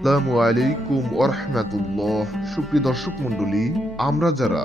আসসালামু আলাইকুম ওরহমাতুল্লাহ সুপ্রিয় দর্শক মণ্ডলী, আমরা যারা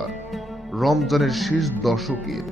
রমজানের শেষ দশকের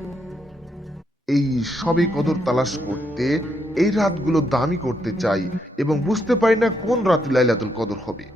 এই সবে কদর তালাশ করতে, এই রাতগুলো দামি করতে চাই এবং বুঝতে পারি না কোন রাত লাইলাতুল কদর হবে।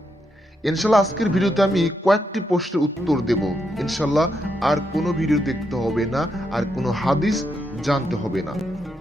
ইনশাল্লাহ আজকের ভিডিওতে আমি কয়েকটি প্রশ্নের উত্তর দেব। ইনশাল্লাহ আর কোনো ভিডিও দেখতে হবে না, আর কোনো হাদিস জানতে হবে না।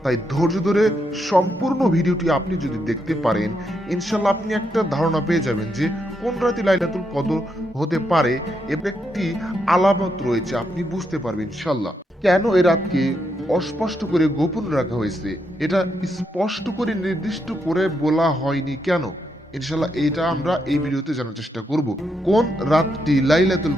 তাই ধৈর্য ধরে সম্পূর্ণ ভিডিওটি আপনি যদি দেখতে পারেন ইনশাল্লাহ আপনি একটা ধারণা পেয়ে যাবেন যে কোন রাতে লাইলাতুল কদর হতে পারে এর একটি আলামত রয়েছে, আপনি বুঝতে পারবেন ইনশাল্লাহ কেন এ রাতকে অস্পষ্ট করে গোপন রাখা হয়েছে? এটা স্পষ্ট করে নির্দিষ্ট করে বলা হয়নি কেন? ইনশাল্লাহ এটা আমরা এই ভিডিওতে জানার চেষ্টা করব। কোন রাতটি লাইলাতুল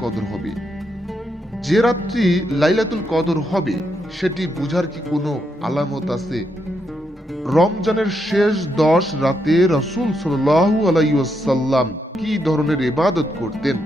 কদর হবে? যে রাত্রি লাইলাতুল কদর হবে সেটি বুঝার কি কোনো আলামত আছে? রমজানের শেষ দশ রাতে রসুল আলাইসাল্লাম কি ধরনের ইবাদত করতেন?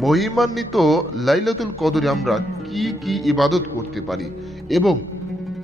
মহিমান্বিত লাইলাতুল কদরে আমরা কি কি ইবাদত করতে পারি? এবং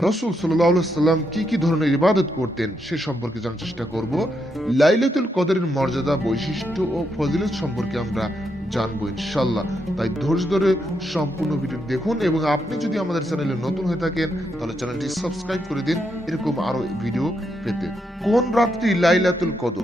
রসুল সাল্লাম কি কি ধরনের ইবাদত করতেন সে সম্পর্কে জানার চেষ্টা করব। লাইলাতুল কদরের মর্যাদা, বৈশিষ্ট্য ও ফজিলত সম্পর্কে আমরা জানব ইনশাল্লাহ। তাই ধৈর্য ধরে সম্পূর্ণ ভিডিও দেখুন এবং আপনি যদি আমাদের চ্যানেলে নতুন হয়ে থাকেন, তাহলে চ্যানেলটি সাবস্ক্রাইব করে দিন। এরকম আরও ভিডিও পেতে। কোন রাত্রি লাইলাতুল কদর?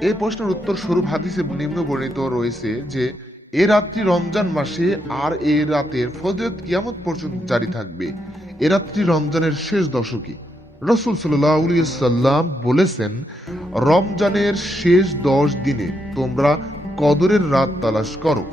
এই প্রশ্নের উত্তর স্বরূপ হাদিসে নিম্ন বর্ণিত রয়েছে যে, এ রাত্রি রমজান মাসে আর এ রাতের ফজরত কিয়ামত পর্যন্ত জারি থাকবে। এ রাত্রি রমজানের শেষ দশকে। রসুল সাল্লাম বলেছেন, রমজানের শেষ দশ দিনে তোমরা কদরের রাত তালাশ করো।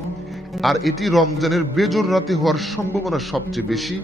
আর এটি রমজানের বেজর রাতে হওয়ার সম্ভাবনা সবচেয়ে বেশি।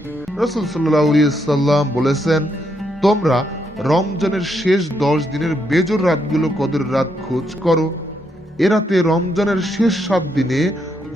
রসুল সাল্লাম বলেছেন, তোমরা রমজানের শেষ দশ দিনের বেজর রাতগুলো কদরের রাত খোঁজ করো। এ রাতে রমজানের শেষ সাত দিনে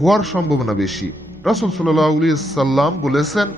হওয়ার সম্ভাবনা বেশি। রসুল সাল্লাম বলেছেন,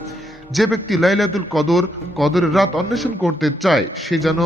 যে ব্যক্তি লাইলাতুল কদর, কদরের রাত অন্বেষণ করতে চায়, সে যেন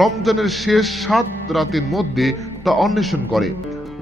রমজানের শেষ সাত রাতের মধ্যে তা অন্বেষণ করে।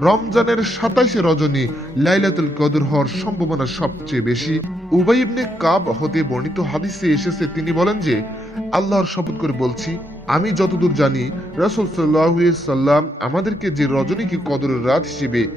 রমজানের সাতাইশে রজনী লাইলাতুল কদর হওয়ার সম্ভাবনা সবচেয়ে বেশি। উবাই ইবনে কাব হতে বর্ণিত হাদিসে এসেছে, তিনি বলেন যে, আল্লাহর শপথ করে বলছি, আমি যতদূর জানি, রাসূল সাল্লাম আমাদেরকে যে রজনীকে কদরের রাত হিসেবে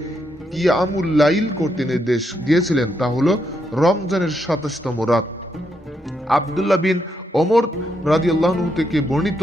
কিয়ামুল লাইল করতে নির্দেশ দিয়েছিলেন, তা হলো রমজানের সাতাশতম রাত। আব্দুল্লাহ বিন ওমর রাদিয়াল্লাহু থেকে বর্ণিত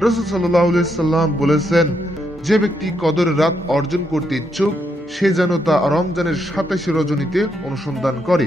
রসুল আলাইহি সাল্লাম বলেছেন যে ব্যক্তি কদরের রাত অর্জন করতে ইচ্ছুক, সে যেন তা রমজানের সাতাশে রজনীতে অনুসন্ধান করে।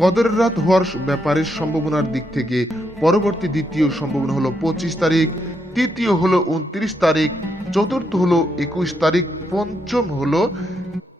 কদরের রাত হওয়ার ব্যাপারে সম্ভাবনার দিক থেকে পরবর্তী দ্বিতীয় সম্ভাবনা হলো পঁচিশ তারিখ, তৃতীয় হলো উনত্রিশ তারিখ, চতুর্থ হলো একুশ তারিখ, পঞ্চম হলো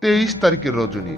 তেইশ তারিখের রজনী।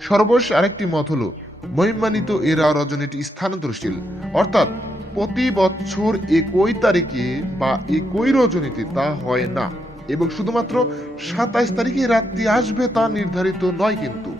সর্বশেষ আরেকটি মত হলো মহিমানিত এরা রজনীটি স্থানান্তরশীল অর্থাৎ প্রতি বছর একই তারিখে বা একই রজনীতে তা হয় না। এবং শুধুমাত্র সাতাইশ তারিখে রাত্রি আসবে তা নির্ধারিত নয় কিন্তু।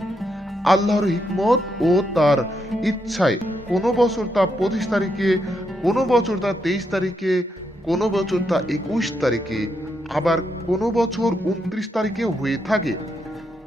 আল্লাহর হিকমত ও তার ইচ্ছায় কোনো বছর তা পঁচিশ তারিখে, কোনো বছর তা তেইশ তারিখে, কোনো বছর তা একুশ তারিখে, আবার কোনো বছর উনত্রিশ তারিখে হয়ে থাকে।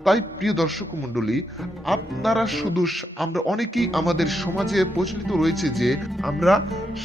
তাই, প্রিয় দর্শক মন্ডলী আপনারা শুধু আমরা অনেকেই আমাদের সমাজে প্রচলিত রয়েছে যে, আমরা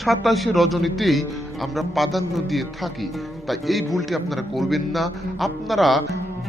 সাতাশে রজনীতেই আমরা প্রাধান্য দিয়ে থাকি। তাই এই ভুলটি আপনারা করবেন না। আপনারা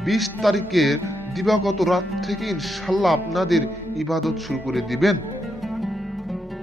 বিশ তারিখের দিবাগত রাত থেকে ইনশাল্লাহ আপনাদের ইবাদত শুরু করে দিবেন।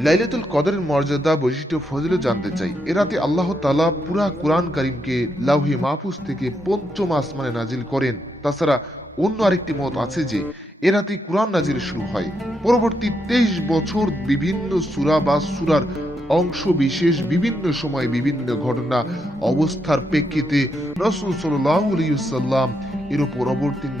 লাইলাতুল কদরের মর্যাদা, বৈশিষ্ট্য, ফজিলত জানতে চাই। এ রাতে আল্লাহ তালা পুরা কোরআন করিমকে লাউহি মাহফুজ থেকে পঞ্চম আসমানে নাজিল করেন। তাছাড়া অন্য আরেকটি মত আছে যে, এ রাতে কোরআন নাজিল শুরু হয়। পরবর্তী তেইশ বছর বিভিন্ন সুরা বা সুরার অংশ বিশেষ বিভিন্ন সময় বিভিন্ন ঘটনা অবস্থার প্রেক্ষিতে রসুল সাল্লাম এর উপর অবতীর্ণ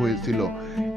হয়েছিল।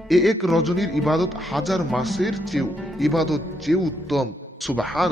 এ এক রজনীর ইবাদত হাজার মাসের চেয়েও, ইবাদত চেয়ে উত্তম। সুবাহান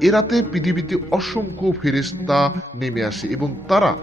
এরাতে পৃথিবীতে অসংখ্য ফেরেস্তা নেমে আসে এবং তারা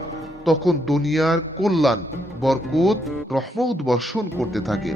তখন দুনিয়ার কল্যাণ, বরকত, রহমত বর্ষণ করতে থাকে।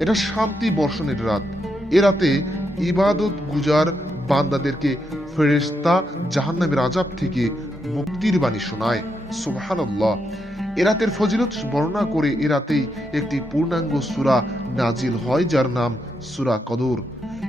এটা শান্তি বর্ষণের রাত। এ রাতে ইবাদত গুজার বান্দাদেরকে ফেরেস্তা জাহান্নামের আজাব থেকে মুক্তির বাণী শোনায়। সুবহানাল্লাহ। এরাতের ফজিলত বর্ণনা করে এরাতেই একটি পূর্ণাঙ্গ সুরা নাজিল হয়, যার নাম সুরা কদর।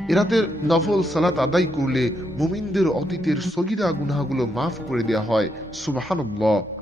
এরাতের নফল সালাত আদায় করলে মুমিনদের অতীতের সগিরা গুনাহগুলো মাফ করে দেয়া হয়। সুবহানাল্লাহ।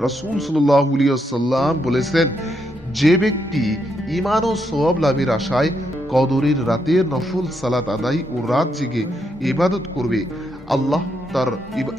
রাসূল ওয়াসাল্লাম বলেছেন, যে ব্যক্তি ইমান ও সওয়াব লাভের আশায় কদরের রাতের নফল সালাত আদায় ও রাত জেগে ইবাদত করবে, আল্লাহ তার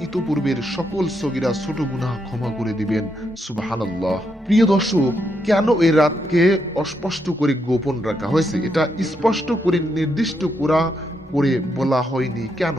ইতপূর্বের সকল সগিরা ছোট গুনাহ ক্ষমা করে দিবেন। সুবহানাল্লাহ। প্রিয় দর্শক, কেন এই রাতকে অস্পষ্ট করে গোপন রাখা হয়েছে? এটা স্পষ্ট করে নির্দিষ্ট করা, করে বলা হয়নি। কেন?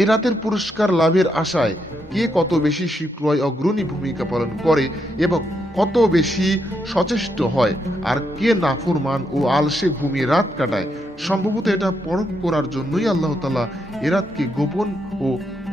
এ রাতের পুরস্কার লাভের আশায় কে কত বেশি শীঘ্রই অগ্রণী ভূমিকা পালন করে এবং কত বেশি সচেষ্ট হয় আর কে নাফরমান ও আলসে ঘুমিয়ে রাত কাটায়, সম্ভবত এটা পরখ করার জন্যই আল্লাহ তালা এ রাতকে গোপন ও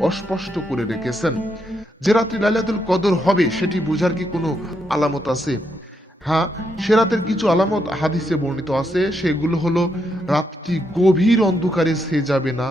অস্পষ্ট করে রেখেছেন। যে রাত্রি লাইলাতুল কদর হবে, সেটি বোঝার কি কোনো আলামত আছে? হ্যাঁ সে রাতের কিছু আলামত হাদিসে বর্ণিত আছে, সেগুলো হলো, রাতটি গভীর অন্ধকারে সে যাবে না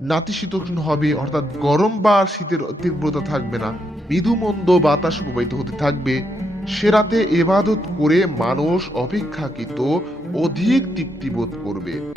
নাতিশীতোষ্ণ হবে, অর্থাৎ গরম বা শীতের তীব্রতা থাকবে না। মৃদু মন্দ বাতাস প্রবাহিত হতে থাকবে। সে রাতে এবাদত করে মানুষ অপেক্ষাকৃত অধিক তৃপ্তি বোধ করবে।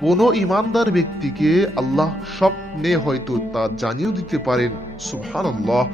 কোনো ইমানদার ব্যক্তিকে আল্লাহ স্বপ্নে হয়তো তা জানিয়েও দিতে পারেন, সুবহানাল্লাহ।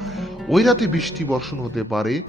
ওই রাতে বৃষ্টি বর্ষণ হতে পারে।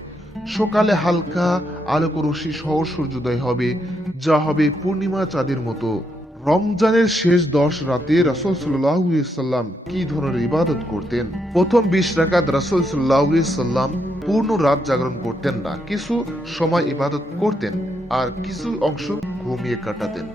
সকালে হালকা আলোক রশ্মি সহ সূর্যোদয় হবে, যা হবে পূর্ণিমা চাঁদের মতো। রমজানের শেষ দশ রাতে রাসুল সাল্লাম কি ধরনের ইবাদত করতেন? প্রথম বিশ রাকাত রাসুল সাল্লাম পূর্ণ রাত জাগরণ করতেন না। কিছু সময় ইবাদত করতেন আর কিছু অংশ ঘুমিয়ে কাটাতেন।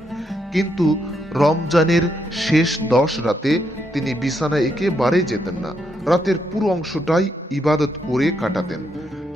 কিন্তু রমজানের শেষ দশ রাতে তিনি বিছানায় একেবারে যেতেন না। রাতের পুরো অংশটাই ইবাদত করে কাটাতেন।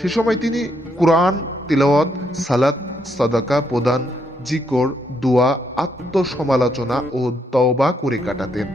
সে সময় তিনি কোরআন, তিলাওয়াত, সালাত, সাদাকা প্রদান জিকর, দোয়া, আত্মসমালোচনা ও তওবা করে কাটাতেন।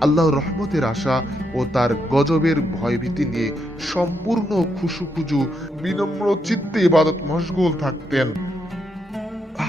আল্লাহর রহমতের আশা ও তার গজবের ভয়ভীতি নিয়ে সম্পূর্ণ খুশুখুজু, বিনম্র চিত্তে ইবাদত মশগুল থাকতেন।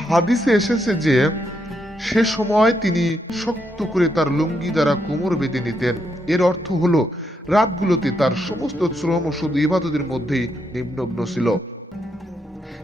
হাদিসে এসেছে যে, সে সময় তিনি শক্ত করে তার লুঙ্গি দ্বারা কোমর বেঁধে নিতেন। এর অর্থ হলো, রাতগুলোতে তার সমস্ত শ্রম শুধু ইবাদতের মধ্যেই নিমগ্ন ছিল।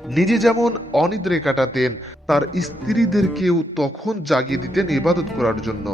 নিজে যেমন অনিদ্রে কাটাতেন, তার স্ত্রীদেরকেও তখন জাগিয়ে দিতেন ইবাদত করার জন্য।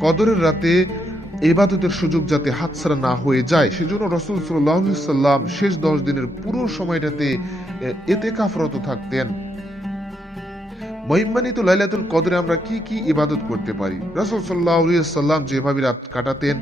কদরের রাতে ইবাদতের সুযোগ যাতে হাতছাড়া না হয়ে যায়, সেজন্য রসুল সাল্লাম শেষ দশ দিনের পুরো সময়টাতে এতে কাফরত থাকতেন। মহিমানিত লাইলাতুল কদরে আমরা কি কি ইবাদত করতে পারি? রাসূল আলাইহি সাল্লাম যেভাবে রাত কাটাতেন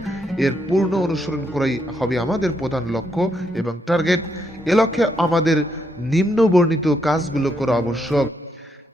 এর পূর্ণ অনুসরণ করাই হবে আমাদের প্রধান লক্ষ্য এবং টার্গেট। এ লক্ষ্যে আমাদের নিম্ন বর্ণিত কাজগুলো করা আবশ্যক।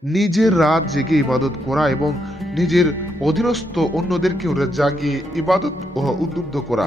নিজের রাত জেগে ইবাদত করা এবং নিজের অধীনস্থ অন্যদেরকেও জাগিয়ে ইবাদত উদ্বুদ্ধ করা।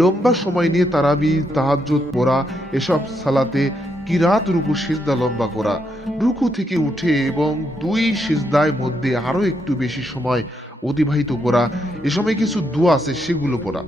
লম্বা সময় নিয়ে তারাবি, তাহাজ্জুদ পড়া, এসব সালাতে কিরাত রুকু সিজদা লম্বা করা। রুকু থেকে উঠে এবং দুই সিজদায় মধ্যে আরও একটু বেশি সময় অতিবাহিত করা, এ সময় কিছু দোয়া আছে সেগুলো পড়া।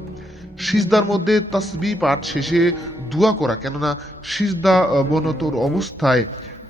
সিজদার মধ্যে তাসবি পাঠ শেষে দোয়া করা, কেননা সিজদা অবনতর অবস্থায়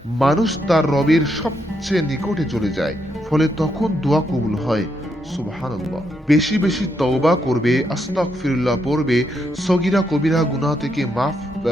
মানুষ তার রবের সবচেয়ে নিকটে চলে যায়। ফলে তখন দোয়া কবুল হয়। সুবহানাল্লাহ। বেশি বেশি তওবা করবে, আস্তাগফিরুল্লাহ পড়বে, সগিরা কবিরা গুনাহ থেকে মাফ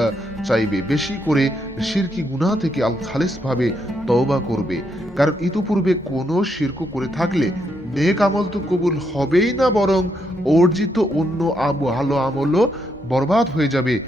চাইবে। বেশি করে শিরকি গুনাহ থেকে আল খালিস ভাবে তওবা করবে। কারণ ইতোপূর্বে কোনো শিরক করে থাকলে নেক আমল তো কবুল হবেই না, বরং অর্জিত অন্য আব ভালো আমলও বরবাদ হয়ে যাবে।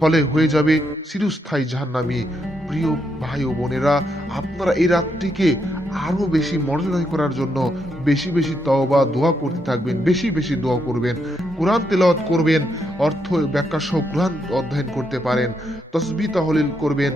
ফলে হয়ে যাবে চিরস্থায়ী জাহান্নামী। প্রিয় ভাই ও বোনেরা, আপনারা এই রাতটিকে আরও বেশি মর্যাদা করার জন্য বেশি বেশি তওবা, দোয়া করতে থাকবেন, বেশি বেশি দোয়া করবেন, কোরআন তেলাওয়াত করবেন, অর্থ ব্যাখ্যা সহ কোরআন অধ্যয়ন করতে পারেন, তসবি তাহলিল করবেন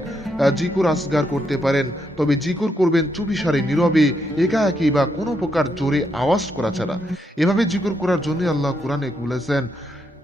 জিকুর আসগার করতে পারেন, তবে জিকুর করবেন চুপিসারে, নীরবে একা একই বা কোনো প্রকার জোরে আওয়াজ করা ছাড়া। এভাবে জিকুর করার জন্য আল্লাহ কোরআনে বলেছেন,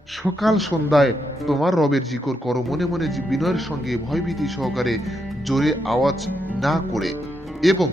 সকাল সন্ধ্যায় তোমার রবের জিকর করো, মনে মনে বিনয়ের সঙ্গে ভয়ভীতি সহকারে জোরে আওয়াজ না করে। এবং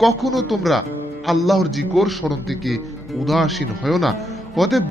কখনো তোমরা আল্লাহর জিকর স্মরণ থেকে উদাসীন হয় না। অতএব